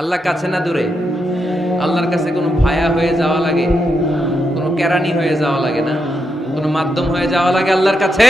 আল্লাহ কাছে না দূরে। আল্লাহর কাছে কোনো ভায়া হয়ে যাওয়া লাগে, কোনো কেরানি হয়ে যাওয়া লাগে না, কোনো মাধ্যম হয়ে যাওয়া লাগে আল্লাহর কাছে।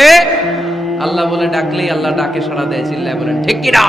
আল্লাহ বলে ডাকলেই আল্লাহ ডাকে সাড়া দেয়, চিল্লায় বলেন, ঠিক কিনা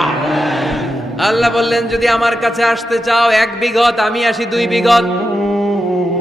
আল্লাহ বললেন, যদি আমার কাছে আসতে চাও এক বিঘত, আমি আসি দুই বিঘত।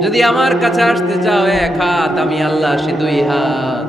যদি আমার কাছে আসতে চাও এক হাত, আমি আল্লাহ আসি দুই হাত।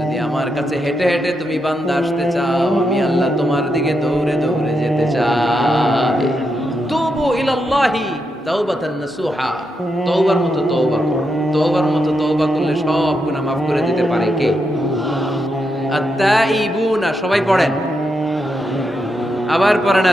যদি আমার কাছে হেঁটে হেঁটে তুমি বান্দা আসতে চাও, আমি আল্লাহ তোমার দিকে দৌড়ে দৌড়ে যেতে চাই। ইলাল্লাহি তাওবাতান তওবার মতো তওবা তওবার মতো তওবা করলে সব গুনাহ মাফ করে দিতে পারে কে? সবাই পড়েন। আবার পড়েন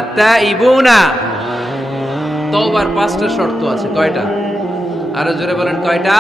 তওবার পাঁচটা শর্ত আছে, কয়টা? আরও জোরে বলেন, কয়টা?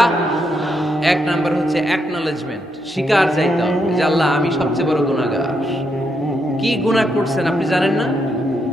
এক নাম্বার হচ্ছে অ্যাকনলেজমেন্ট স্বীকার যাইতে হবে যে আল্লাহ আমি সবচেয়ে বড় গুনাহগার। কি গুনাহ করছেন আপনি জানেন না?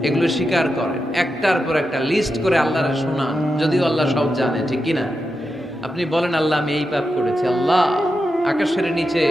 এগুলো স্বীকার করেন। একটার পর একটা লিস্ট করে আল্লাহর শোনান। যদিও আল্লাহ সব জানে, ঠিক কি না আপনি বলেন, আল্লাহ, আমি এই পাপ করেছি। আল্লাহ, আকাশের নিচে,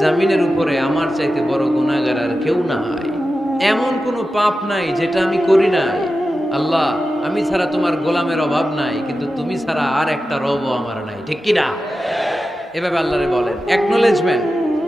জামিনের উপরে আমার চাইতে বড় গুনাহগার আর কেউ নাই। এমন কোনো পাপ নাই যেটা আমি করি নাই। আল্লাহ, আমি ছাড়া তোমার গোলামের অভাব নাই, কিন্তু তুমি ছাড়া আর একটা রবও আমার নাই। ঠিক কি না এভাবে আল্লাহরে বলেন। একনোলেজমেন্ট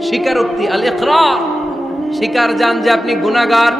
স্বীকারোক্তি আল স্বীকার জান যে আপনি গুনাহগার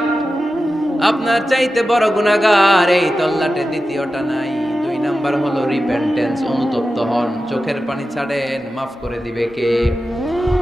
আপনার চাইতে বড় গুণাগার এই তল্লাটে দ্বিতীয়টা নাই। দুই নাম্বার হলো রিপেন্টেন্স অনুতপ্ত হন। চোখের পানি ছাড়েন, মাফ করে দিবে কে?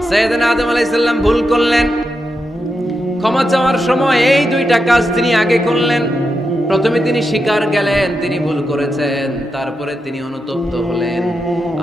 সৈয়দনা আদম আলাইসাল্লাম ভুল করলেন। ক্ষমা চাওয়ার সময় এই দুইটা কাজ তিনি আগে করলেন। প্রথমে তিনি স্বীকার গেলেন, তিনি ভুল করেছেন, তারপরে তিনি অনুতপ্ত হলেন।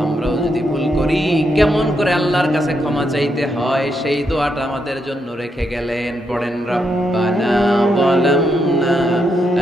আমরাও যদি ভুল করি, কেমন করে আল্লাহর কাছে ক্ষমা চাইতে হয়, সেই দোয়াটা আমাদের জন্য রেখে গেলেন। পড়েন, রব্বানা যালামনা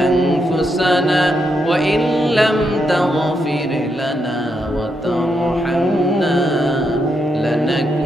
আনফুসানা ওয়া ইন লাম তাগফির লানা ওয়া তারহামনা লানাকুনান্না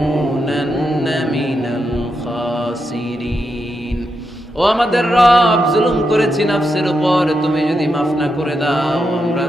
আমাদের রব জুলুম করেছি নাফসের উপর, তুমি যদি মাফ না করে দাও, আমরা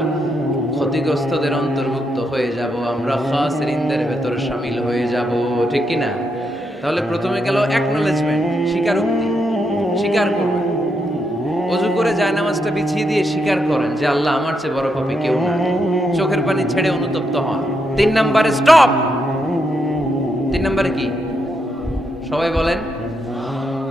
ক্ষতিগ্রস্তদের অন্তর্ভুক্ত হয়ে যাব, আমরা খাসিরিনদের ভেতর শামিল হয়ে যাব, ঠিক কি না তাহলে প্রথমে গেল অ্যাকনোলেজমেন্ট স্বীকারোক্তি, স্বীকার করবেন অজু করে যায় নামাজটা বিছিয়ে দিয়ে স্বীকার করেন যে আল্লাহ আমার চেয়ে বড় পাপি কেউ না। চোখের পানি ছেড়ে অনুতপ্ত হন। তিন নম্বরে স্টপ তিন নম্বরে কি? সবাই বলেন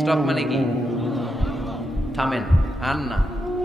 স্টপ মানে কি? থামেন। আর না,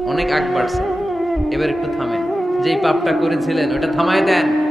অনেক আগ বাড়ছে। এবার একটু থামেন। যেই পাপটা করেছিলেন, ওটা থামায় দেন।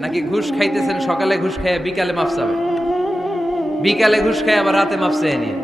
নাকি ঘুষ খাইতেছেন, সকালে ঘুষ খাইয়ে বিকালে মাফ চাবেন? বিকালে ঘুষ খাই আবার রাতে চেয়ে নিন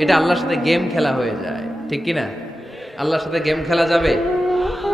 এটা আল্লাহর সাথে গেম খেলা হয়ে যায়। ঠিক কি না আল্লাহর সাথে গেম খেলা যাবে?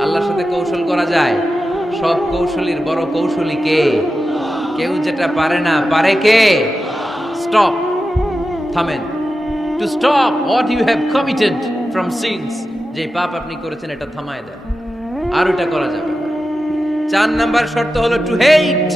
আল্লাহর সাথে কৌশল করা যায়? সব কৌশলীর বড় কৌশলী কে? কেউ যেটা পারে না, পারে কে? স্টপ থামেন। To stop what you have committed from sins যে পাপ আপনি করেছেন, এটা থামায় দেন। আর ওটা করা যাবে চার নাম্বার শর্ত হলো টু হেট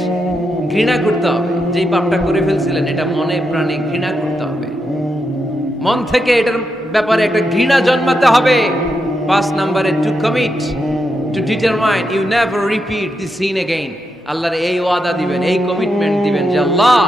ঘৃণা করতে হবে। যেই পাপটা করে ফেলছিলেন, এটা মনে প্রাণে ঘৃণা করতে হবে। মন থেকে এটার ব্যাপারে একটা ঘৃণা জন্মাতে হবে। পাঁচ নাম্বারে to commit to determine you never repeat the sin again আল্লাহর এই ওয়াদা দিবেন, এই কমিটমেন্ট দিবেন যে, আল্লাহ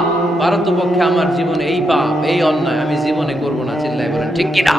ভারত পক্ষে আমার জীবনে এই পাপ, এই অন্যায় আমি জীবনে করব না চিল্লাই বলেন, ঠিক কিনা?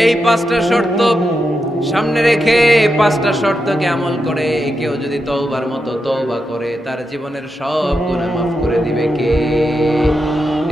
এই পাঁচটা শর্ত সামনে রেখে পাঁচটা শর্তকে আমল করে। কেউ যদি তওবার মতো তওবা করে, তার জীবনের সব গুনাহ মাফ করে দিবে কে?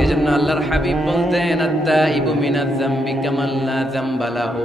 এজন্য আল্লাহর হাবিব বলতেন, আত্তাইবু মিনাজ যামবি কামাল্লা যামবালাহু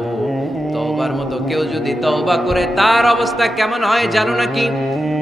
তওবার মতো কেউ যদি তওবা করে, তার অবস্থা কেমন হয় জানো নাকি?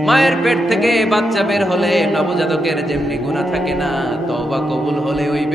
মায়ের পেট থেকে বাচ্চা বের হলে নবজাতকের যেমনি গুণা থাকে না, তওবা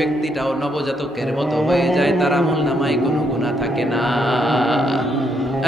ব্যক্তিটাও নবজাতকের মতো হয়ে যায়, তার আমল নামায় কোনো গুণা থাকে না।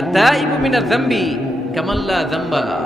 আত্তাইবু মিনাজ যামবি কামাল্লা যামবালা।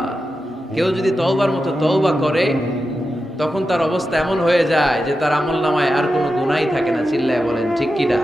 কেউ যদি তওবার মতো তওবা করে, তখন তার অবস্থা এমন হয়ে যায় যে তার আমল নামায় আর কোনো গুনাই থাকে না, চিল্লায় বলেন, ঠিক কি না?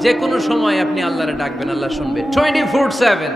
যে কোনো সময় আপনি আল্লাহরে ডাকবেন, আল্লাহ শুনবে। টোয়েন্টি ফোর সেভেন,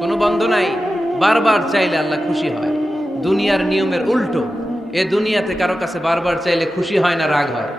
কোনো বন্ধ নাই। বারবার চাইলে আল্লাহ খুশি হয়। দুনিয়ার নিয়মের উল্টো। এ দুনিয়াতে কারও কাছে বারবার চাইলে খুশি হয় না, রাগ হয়।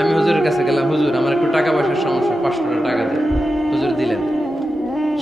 আমি হুজুরের কাছে গেলাম, হুজুর, আমার একটু টাকা পয়সার সমস্যা পাঁচশো টাকা দেন। হুজুর দিলেন।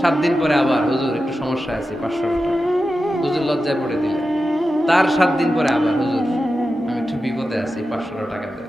সাত দিন পরে আবার, হুজুর, একটু সমস্যা আছে পাঁচশো টাকা। হুজুর লজ্জায় পড়ে দিলেন। তার সাত দিন পরে আবার, হুজুর, আমি একটু বিপদে আছি পাঁচশো টাকা দেন।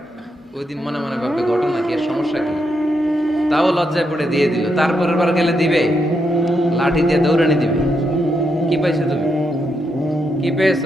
ওই দিন মনে মনে ভাববে, ঘটনা কি এর সমস্যা কি? তাও লজ্জায় পড়ে দিয়ে দিল। তারপরের বার গেলে দিবে। লাঠি দিয়ে দৌড়ানি দিবে। কি পাইছো তুমি? কি পেয়েছ?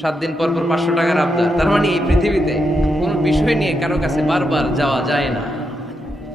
সাত দিন পর পর পাঁচশো টাকার আবদার। তার মানে এই পৃথিবীতে কোনো বিষয় নিয়ে কারও কাছে বারবার যাওয়া যায় না।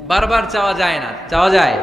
বারবার চাওয়া যায় না। চাওয়া যায়।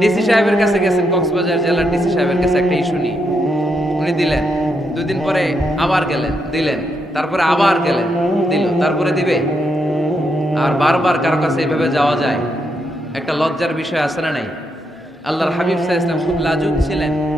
ডিসি সাহেবের কাছে গেছেন, কক্সবাজার জেলার ডিসি সাহেবের কাছে একটা ইস্যু নিয়ে। উনি দিলেন। দুই দিন পরে আবার গেলেন, দিলেন। তারপরে আবার গেলেন, দিল। তারপরে দিবে। আর বারবার কারও কাছে এভাবে যাওয়া যায়। একটা লজ্জার বিষয় আছে না নাই? আল্লাহর হাবিব সাহা ইসলাম খুব লাজুক ছিলেন।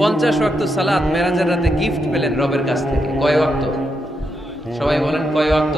পঞ্চাশ ওয়াক্ত সালাত মেরাজের রাতে গিফট পেলেন রবের কাছ থেকে। কয় ওয়াক্ত? সবাই বলেন কয় ওয়াক্ত?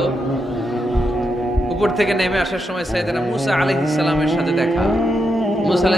উপর থেকে নেমে আসার সময় মুসা সাথে দেখা। মুসা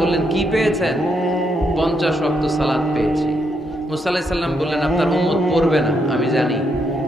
বললেন, কি পেয়েছেন? পঞ্চাশ ওয়াক্ত সালাত পেয়েছি। মুসা বললেন, আপনার উম্মত পড়বে না, আমি জানি।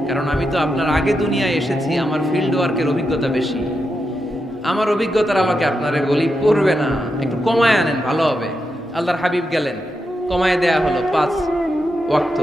কারণ আমি তো আপনার আগে দুনিয়ায় এসেছি, আমার ফিল্ড ওয়ার্কের অভিজ্ঞতা বেশি। আমার অভিজ্ঞতার আমাকে আপনারে বলি, পড়বে না। একটু কমায় আনেন, ভালো হবে। আল্লাহর হাবিব গেলেন। কমায় দেয়া হলো পাঁচ ওয়াক্ত,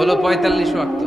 হলো পঁয়তাল্লিশ ওয়াক্ত।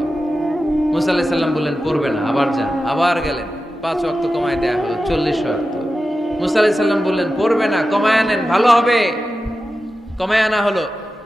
মুসা বললেন, পড়বে না, আবার যান। আবার গেলেন, পাঁচ ওয়াক্ত কমায় দেয়া হলো চল্লিশ ওয়াক্ত। মুসা আলাইহিস সাল্লাম বললেন, পড়বে না, কমায় আনেন ভালো হবে। কমায় আনা হলো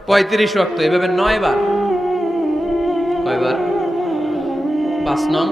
পঁয়ত্রিশ ওয়াক্ত, এভাবে নয় বার। কয়বার পাঁচ নং।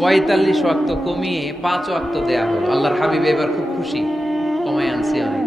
পঁয়তাল্লিশ ওয়াক্ত কমিয়ে পাঁচ ওয়াক্ত দেয়া হলো। আল্লাহর হাবিব এবার খুব খুশি, কমায় আনছি অনেক।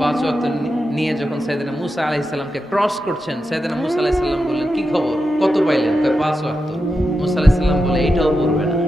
পাঁচ ওয়াক্ত নিয়ে যখন সাইদানা মুসা আলাইসাল্লামকে ক্রস করছেন সাইদানা মুসা আলাইসাল্লাম বললেন, কি খবর? কত পাইলেন? কয়, পাঁচ ওয়াক্ত। মুসা আলাইসাল্লাম বলে, এইটাও পড়বে না।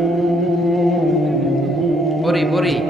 পড়ি পড়ি।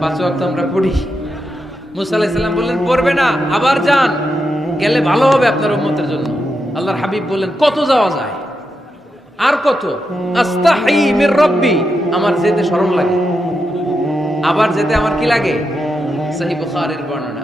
পাঁচ ওয়াক্ত আমরা পড়ি। মুসা আলাইসাল্লাম বললেন, পড়বে না, আবার যান। গেলে ভালো হবে আপনার উম্মতের জন্য। আল্লাহর হাবিব বললেন, কত যাওয়া যায়? আর কত? আস্তাহি মির রব্বি। আমার যেতে শরম লাগে। আবার যেতে আমার কি লাগে? সহি বুখারীর মানে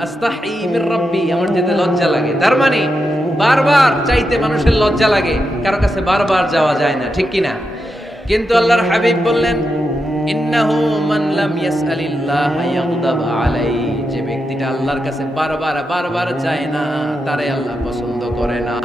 না, ঠিক কি না যে ব্যক্তিটা আল্লাহর কাছে বারবার বারবার যায় না, তারে আল্লাহ পছন্দ করে না।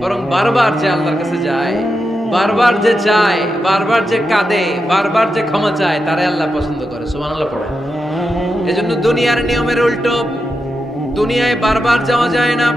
বরং বারবার যে আল্লাহর কাছে যায়, বারবার যে চায়, বারবার যে কাঁদে, বারবার যে ক্ষমা চায়, তারে আল্লাহ পছন্দ করে। সুমান আল্লাহ পড়ে এজন্য দুনিয়ার নিয়মের উল্টো। দুনিয়ায় বারবার যাওয়া যায় না।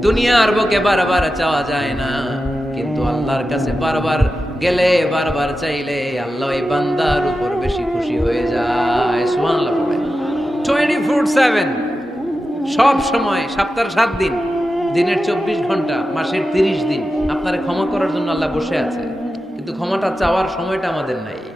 দুনিয়ার বুকে বারবার চাওয়া যায় না। কিন্তু আল্লাহর কাছে বারবার গেলে, বারবার চাইলে আল্লাহ এই বান্দার উপর বেশি খুশি হয়ে যায়। সুবহানাল্লাহ পড়ে টোয়েন্টি ফোর সেভেন সব সময়, সপ্তাহের সাত দিন, দিনের চব্বিশ ঘণ্টা, মাসের তিরিশ দিন, আপনার ক্ষমা করার জন্য আল্লাহ বসে আছে। কিন্তু ক্ষমাটা চাওয়ার সময়টা আমাদের নাই।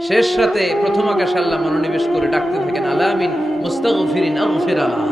শেষ রাতে প্রথম আকাশে আল্লাহ মনোনিবেশ করে ডাকতে থাকেন, আলামিন আগফির। আলা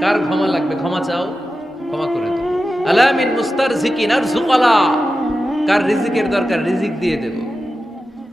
কার ক্ষমা লাগবে? ক্ষমা চাও? ক্ষমা করে দাও আলামিন মুস্তার জিকিন আর আরজুকালা কার রিজিকের দরকার? রিজিক দিয়ে দেব।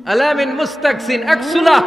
আলামিন, মুস্তাকসিন, আকসুলা।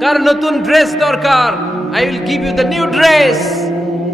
কার নতুন ড্রেস দরকার? I will give you the new dress.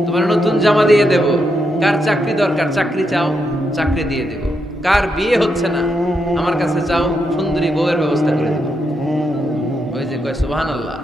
তোমার নতুন জামা দিয়ে দেব। কার চাকরি দরকার? চাকরি চাও? চাকরি দিয়ে দেব। কার বিয়ে হচ্ছে না, আমার কাছে চাও সুন্দরী বউয়ের ব্যবস্থা করে দেব। ওই যে কয়, সুবহানাল্লাহ।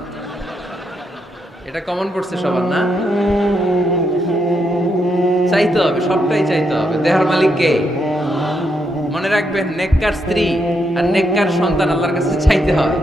এটা কমন পড়ছে সবার, না? চাইতে হবে, সবটাই চাইতে হবে। দেহার মালিক কে? মনে রাখবেন, নেককার স্ত্রী আর নেককার সন্তান আল্লাহর কাছে চাইতে হয়।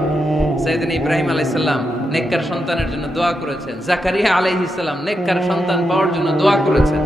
সাইদিন ইব্রাহিম আলাইসাল্লাম নেককার সন্তানের জন্য দোয়া করেছেন। জাকারিয়া আলাইহিসাল্লাম নেককার সন্তান পাওয়ার জন্য দোয়া করেছেন।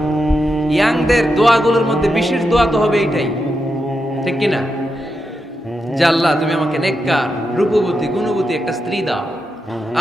ইয়াংদের দোয়াগুলোর মধ্যে বিশেষ দোয়া তো হবে এইটাই। ঠিক কি না যে আল্লাহ, তুমি আমাকে নেককার, রূপবতী, গুণবতী একটা স্ত্রী দাও।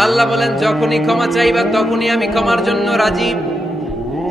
আল্লাহ বলেন, যখনই ক্ষমা চাইবা, তখনই আমি ক্ষমার জন্য রাজি।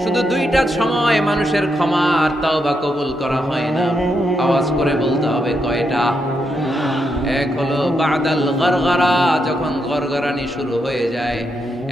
শুধু দুইটা সময় মানুষের ক্ষমা আর তাও বা কবুল করা হয় না। আওয়াজ করে বলতে হবে কয়টা? এক হলো, বাদাল গরগরা যখন গরগরানি শুরু হয়ে যায়,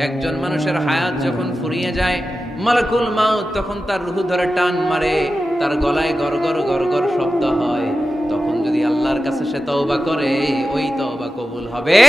একজন মানুষের হায়াত যখন ফুরিয়ে যায় মালাকুল মাউত, তখন তার রুহু ধরে টান মারে, তার গলায় গরগর গরগর শব্দ হয়। তখন যদি আল্লাহর কাছে সে তওবা করে, ওই তওবা কবুল হবে।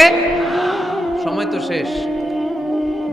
সময় তো শেষ।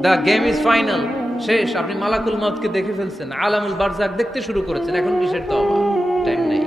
দ্য গেম ইজ ফাইনাল শেষ। আপনি মালাকুল মাউতকে দেখে ফেলছেন। আলামুল বারজাক দেখতে শুরু করেছেন। এখন কিসের তওবা? টাইম নেই।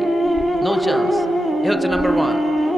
নো চান্স এ হচ্ছে নাম্বার ওয়ান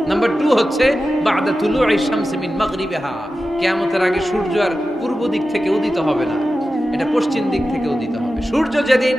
নাম্বার টু হচ্ছে, বাদা তুলু শামসি মিন মাগরিবিহা। কিয়ামতের আগে সূর্য আর পূর্ব দিক থেকে উদিত হবে না। এটা পশ্চিম দিক থেকে উদিত হবে। সূর্য যেদিন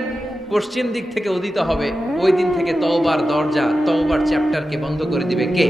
পশ্চিম দিক থেকে উদিত হবে, ওই দিন থেকে তওবার দরজা, তওবার চ্যাপ্টারকে বন্ধ করে দিবে কে?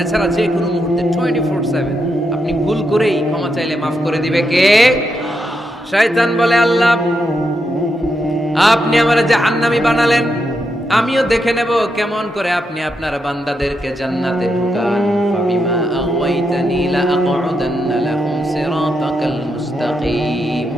এছাড়া যে কোনো মুহূর্তে টোয়েন্টি ফোর সেভেন আপনি ভুল করেই ক্ষমা চাইলে মাফ করে দিবে কে? শয়তান বলে, আল্লাহ, আপনি আমার যে আন্নামি বানালেন। আমিও দেখে নেব কেমন করে আপনি আপনার বান্দাদেরকে জান্নাতে ঢুকান। ফাবিমা আগাইতানি লা আকউদান্না লাহুম সিরাতাকাল মুস্তাকিম।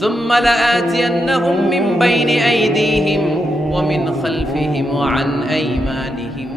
থুম্মা লাআতিয়ান্নাহুম মিন বাইনি আইদিহিম ওয়া মিন খালফিহিম ওয়া আন আইমানিহিম।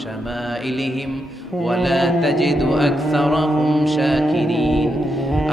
شمائلهم ولا تجد أكثرهم شاكرين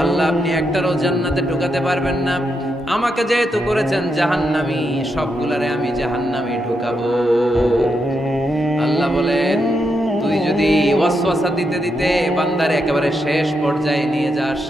আল্লাহ আপনি একটারও জান্নাতে ঢুকাতে পারবেন না আমাকে যেহেতু করেছেন জাহান্নামি সবগুলারে আমি জাহান্নামে ঢুকাবো আল্লাহ বলেন তুই যদি ওয়াসওয়াসা দিতে দিতে বান্দার একেবারে শেষ পর্যায়ে নিয়ে যাস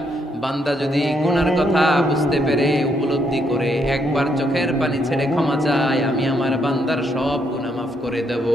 বান্দা যদি গুনার কথা বুঝতে পেরে উপলব্ধি করে একবার চোখের পানি ছেড়ে ক্ষমা চায় আমি আমার বান্দার সব গুনাহ মাফ করে দেব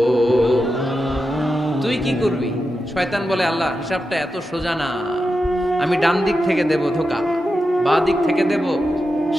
তুই কি করবি? শয়তান বলে, আল্লাহ, হিসাবটা এত সোজা না। আমি ডান দিক থেকে দেব ধোকা, বা দিক থেকে দেব,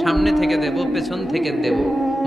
সামনে থেকে দেব, পেছন থেকে দেব।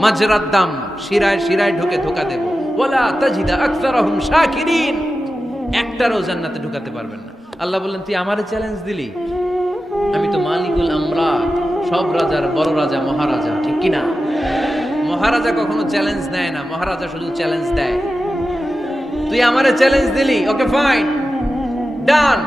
মাজরাত দাম, শিরায় শিরায় ঢুকে ধোকা দেব। ওলা তাজিদা আকসারহুম শাকিরিন। একটারও জান্নাতে ঢুকাতে পারবেন না। আল্লাহ বললেন, তুই আমারে চ্যালেঞ্জ দিলি? আমি তো মালিকুল আমরা সব রাজার বড় রাজা, মহারাজা, ঠিক কি না? মহারাজা কখনো চ্যালেঞ্জ নেয় না। মহারাজা শুধু চ্যালেঞ্জ দেয়। তুই আমারে চ্যালেঞ্জ দিলি? ওকে ফাইন ডান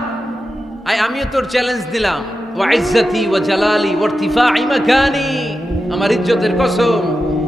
আই আমিও তোর চ্যালেঞ্জ দিলাম। ওয়া ইজ্জতি ওয়া জালালি ওয়া ইরতিফাই মাকানি। আমার ইজ্জতের কসম,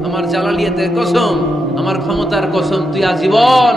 আমার জালালিয়াতের কসম, আমার ক্ষমতার কসম, তুই আজীবন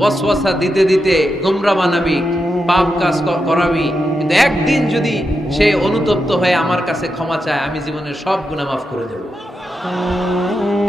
ওয়াসওয়াসা দিতে দিতে গোমরা বানাবি, পাপ কাজ করাবি। কিন্তু একদিন যদি সে অনুতপ্ত হয়ে আমার কাছে ক্ষমা চায়, আমি জীবনের সব গুনাহ মাফ করে দেব।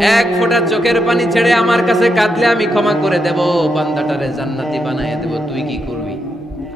এক ফোঁটা চোখের পানি ছেড়ে আমার কাছে কাঁদলে আমি ক্ষমা করে দেব। বান্দাটারে জান্নাতি বানায় দেব। তুই কি করবি?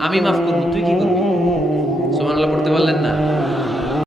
আমি মাফ করব, তুই কি করবি? সুবহানাল্লাহ, পড়তে পারলেন না?